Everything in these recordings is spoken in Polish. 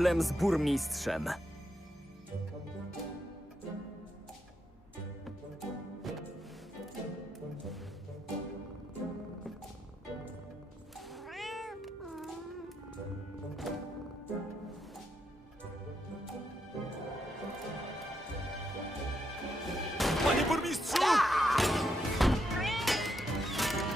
problem z burmistrzem.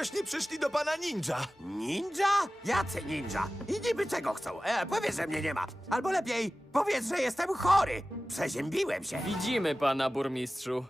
Właśnie przyszli do pana ninja. Ninja? Jacy ninja? I niby czego chcą? E, powiedz, że mnie nie ma. Albo lepiej, powiedz, że jestem chory. Przeziębiłem się. Widzimy pana, burmistrzu.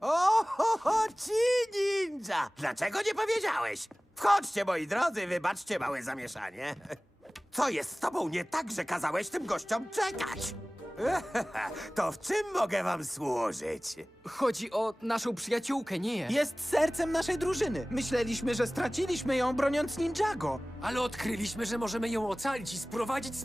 O, ho, ho, ci ninja! Dlaczego nie powiedziałeś? Wchodźcie, moi drodzy, wybaczcie małe zamieszanie. Co jest z tobą nie tak, że kazałeś tym gościom czekać? To w czym mogę wam służyć? Chodzi o naszą przyjaciółkę, nie je. Jest sercem naszej drużyny. Myśleliśmy, że straciliśmy ją broniąc Ninjago. Ale odkryliśmy, że możemy ją ocalić i sprowadzić z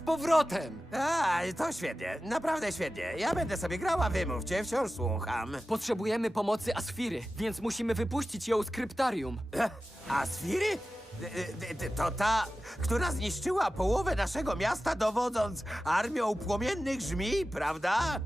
powrotem. A, to świetnie, naprawdę świetnie. Ja będę sobie grała, wymówcie, wciąż słucham. Potrzebujemy pomocy Asfiry, więc musimy wypuścić ją z kryptarium. A Sfiry? D- d- d- To ta, która zniszczyła połowę naszego miasta, dowodząc armią płomiennych żmij, prawda?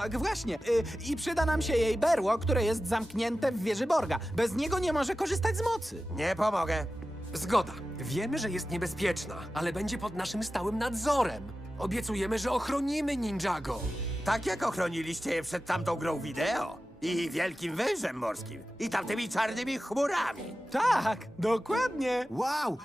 Tak, właśnie. Y, I przyda nam się jej berło, które jest zamknięte w wieży Borga. Bez niego nie może korzystać z mocy. Nie pomogę. Zgoda. Wiemy, że jest niebezpieczna, ale będzie pod naszym stałym nadzorem. Obiecujemy, że ochronimy Ninjago. Tak jak ochroniliście je przed tamtą grą wideo. I wielkim wężem morskim. I tamtymi czarnymi chmurami. Tak, dokładnie. Wow,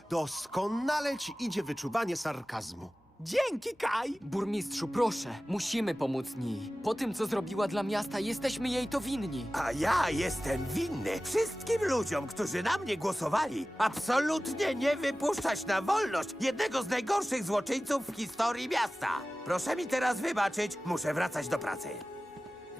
doskonale ci idzie wyczuwanie sarkazmu. Dzięki, Kai. Burmistrzu, proszę, musimy pomóc niej. Po tym, co zrobiła dla miasta, jesteśmy jej to winni. A ja jestem winny wszystkim ludziom, którzy na mnie głosowali, absolutnie nie wypuszczać na wolność jednego z najgorszych złoczyńców w historii miasta. Proszę mi teraz wybaczyć, muszę wracać do pracy.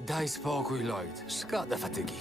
Daj spokój, Lloyd. Szkoda fatygi.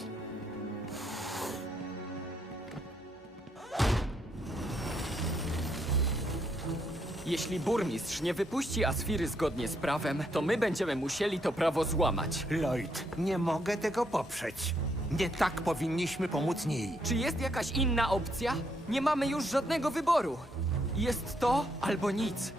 Jeśli burmistrz nie wypuści Asfiry zgodnie z prawem, to my będziemy musieli to prawo złamać. Lloyd, nie mogę tego poprzeć. Nie tak powinniśmy pomóc niej. Czy jest jakaś inna opcja? Nie mamy już żadnego wyboru. Jest to albo nic.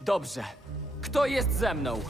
Dobrze. Kto jest ze mną?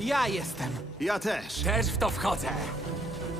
Ja jestem. Ja też. Też w to wchodzę.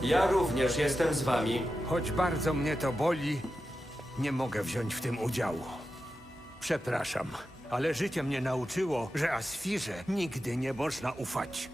Ja również jestem z wami. Choć bardzo mnie to boli, nie mogę wziąć w tym udziału. Przepraszam, ale życie mnie nauczyło, że Asfirze nigdy nie można ufać.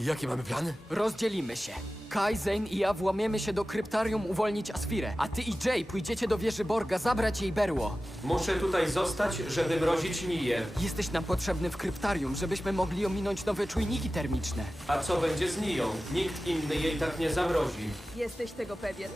Jaki mamy plan? Rozdzielimy się. Kai, Zane i ja włamiemy się do kryptarium uwolnić Asfirę, a ty i Jay pójdziecie do wieży Borga zabrać jej berło. Muszę tutaj zostać, żeby mrozić Niję. Jesteś nam potrzebny w kryptarium, żebyśmy mogli ominąć nowe czujniki termiczne. A co będzie z Niją? Nikt inny jej tak nie zamrozi. Jesteś tego pewien?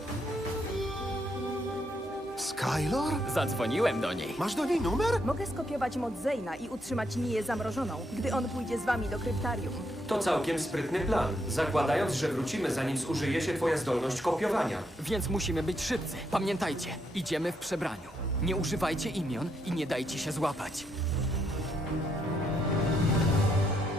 Skylor? Zadzwoniłem do niej. Masz do niej numer? Mogę skopiować moc Zeyna i utrzymać Niję zamrożoną, gdy on pójdzie z wami do kryptarium. To całkiem sprytny plan, zakładając, że wrócimy zanim zużyje się twoja zdolność kopiowania. Więc musimy być szybcy. Pamiętajcie, idziemy w przebraniu. Nie używajcie imion i nie dajcie się złapać.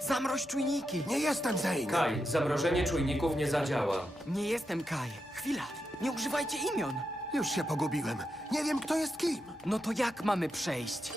Zamroź czujniki! Nie jestem Zane. Kaj, zamrożenie czujników nie zadziała. Nie jestem Kai. Chwila, nie używajcie imion. Już się pogubiłem. Nie wiem, kto jest kim. No to jak mamy przejść?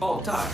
O, tak!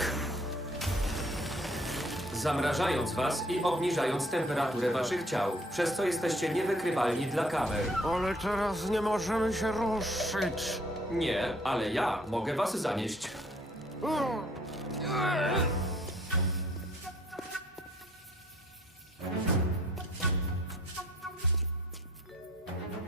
Zamrażając was i obniżając temperaturę waszych ciał, przez co jesteście niewykrywalni dla kamer. Ale teraz nie możemy się ruszyć. Nie, ale ja mogę was zanieść.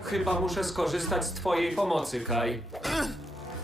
Chyba muszę skorzystać z twojej pomocy, Kai.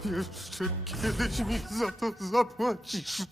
Jeszcze kiedyś mi za to zapłacisz.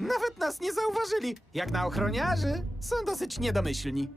Nawet nas nie zauważyli. Jak na ochroniarzy, są dosyć niedomyślni.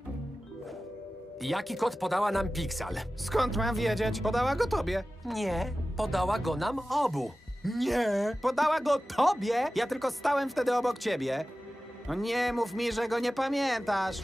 Jaki kod podała nam Pixal? Skąd mam wiedzieć? Podała go tobie. Nie, podała go nam obu. Nie. Podała go tobie? Ja tylko stałem wtedy obok ciebie. No nie mów mi, że go nie pamiętasz.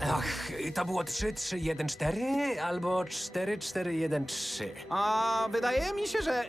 Ach, to było 3-3-1-4 albo 4-4-1-3. A wydaje mi się, że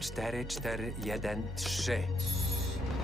4, 4, 1, 3. No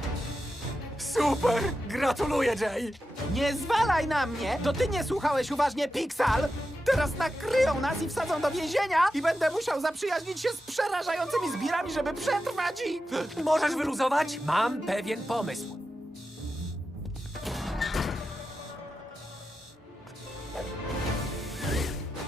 dobrze, spróbujmy. 4-4-1-3. Super! Gratuluję, Jay! Nie zwalaj na mnie! To ty nie słuchałeś uważnie Pixal! Teraz nakryją nas i wsadzą do więzienia i będę musiał zaprzyjaźnić się z przerażającymi zbirami, żeby przetrwać i... Możesz wyluzować? Mam pewien pomysł.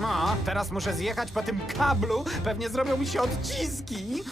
No, teraz muszę zjechać po tym kablu. Pewnie zrobią mi się odciski.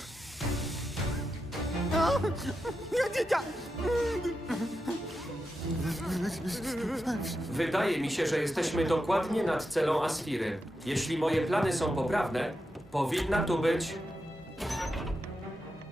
Wydaje mi się, że jesteśmy dokładnie nad celą Asfiry. Jeśli moje plany są poprawne, powinna tu być...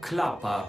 klapa.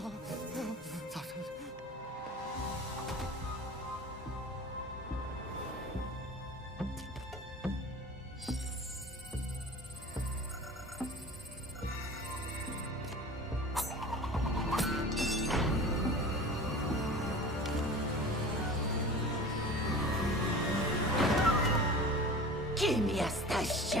Kim jesteście?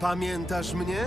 Pamiętasz mnie?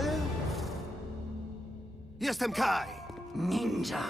Jestem Kai. Ninja.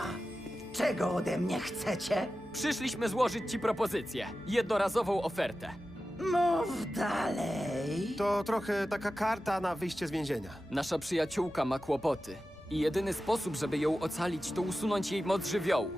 Czego ode mnie chcecie? Przyszliśmy złożyć ci propozycję. Jednorazową ofertę. Mów dalej. To trochę taka karta na wyjście z więzienia. Nasza przyjaciółka ma kłopoty. I jedyny sposób, żeby ją ocalić, to usunąć jej moc żywiołu.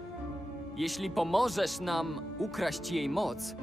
Jeśli pomożesz nam ukraść jej moc,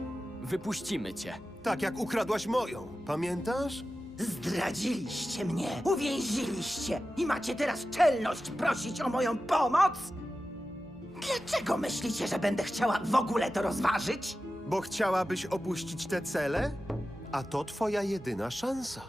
wypuścimy cię. Tak jak ukradłaś moją. Pamiętasz? Zdradziliście mnie, uwięziliście i macie teraz czelność prosić o moją pomoc? Dlaczego myślicie, że będę chciała w ogóle to rozważyć? Bo chciałabyś opuścić te cele? A to twoja jedyna szansa.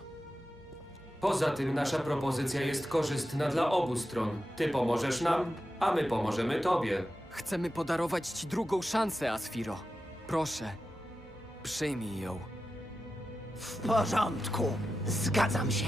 Poza tym nasza propozycja jest korzystna dla obu stron. Ty pomożesz nam, a my pomożemy tobie. Chcemy podarować ci drugą szansę, Asfiro. Proszę, przyjmij ją. W porządku, zgadzam się.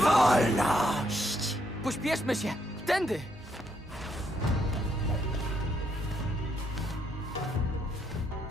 Wolność! Pośpieszmy się! Tędy!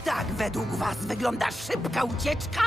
Tak według was wygląda szybka ucieczka?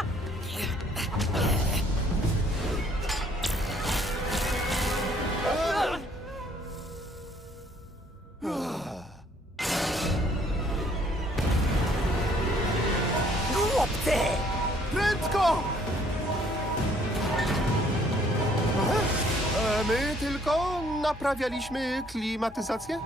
Naprawialiśmy klimatyzację?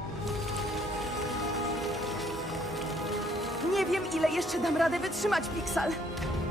Nie wiem, ile jeszcze dam radę wytrzymać, Pixal.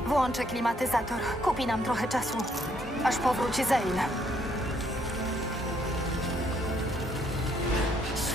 Włączę klimatyzator. Kupi nam trochę czasu, aż powróci Zane.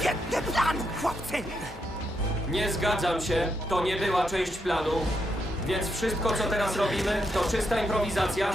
Świetny plan, chłopcy! Nie zgadzam się, to nie była część planu. Więc wszystko, co teraz robimy, to czysta improwizacja.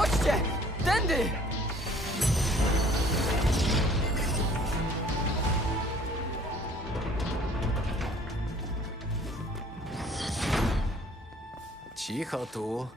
Chodźcie! Tędy! Cicho tu.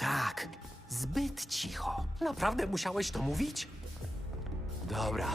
Tak, zbyt cicho. Naprawdę musiałeś to mówić? Dobra.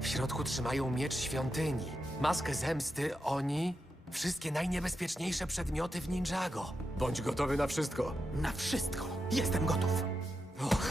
W środku trzymają miecz świątyni, maskę zemsty, oni, wszystkie najniebezpieczniejsze przedmioty w Ninjago. Bądź gotowy na wszystko. Na wszystko. Jestem gotów. Och,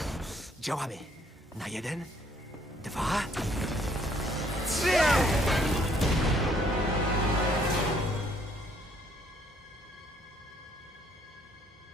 działamy. Na jeden, dwa,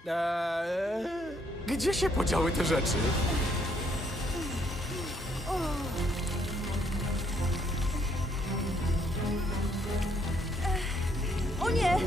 Eee... Gdzie się podziały te rzeczy? O nie!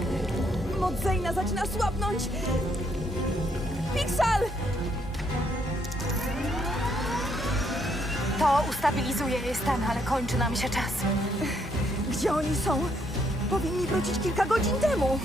Moc Zejna zaczyna słabnąć! Pixal! To ustabilizuje jej stan, ale kończy nam się czas. Gdzie oni są? Powinni wrócić kilka godzin temu.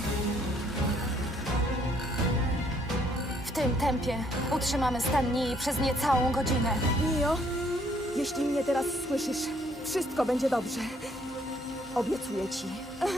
W tym tempie utrzymamy stan Nii przez niecałą godzinę. Mio, jeśli mnie teraz słyszysz, wszystko będzie dobrze. Obiecuję ci.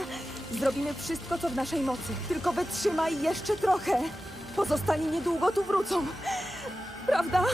Zrobimy wszystko, co w naszej mocy. Tylko wytrzymaj jeszcze trochę. Pozostali niedługo tu wrócą. Prawda?